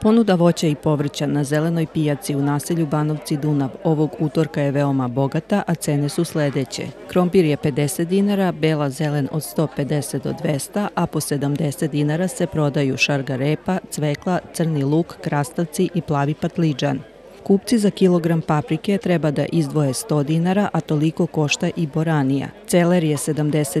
Ponuda voća i povrća na zelenoj pijaci u naselju Banovci Dunav ovog utorka je veoma bogata, a cene su sledeće. Krompir je 50 dinara, bela zelen od 150 do 200, a po 70 dinara se prodaju šarga repa, cvekla, crni luk, krastavci i plavi patliđan. Kupci za kilogram paprike treba da izdvoje 100 dinara, a toliko košta i boranija. Celer je 70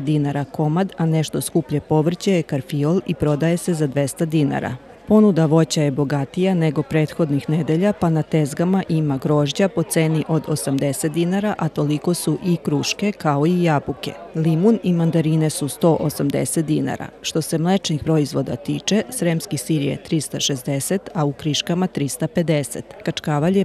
dinara komad, a nešto skuplje povrće je karfiol i prodaje se za 200 dinara. Ponuda voća je bogatija nego prethodnih nedelja, pa na tezgama ima grožđa po ceni od 80 dinara, a toliko su i kruške kao i jabuke. Limun i mandarine su 180 dinara. Što se mlečnih proizvoda tiče, sremski sir je 360, a u kriškama 350. Kačkavalj je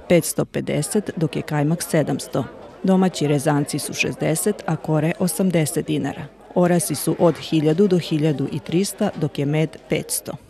550, dok je kajmak 700. Domaći rezanci su 60, a kore 80 dinara. Orasi su od 1000 do 1300, dok je med 500.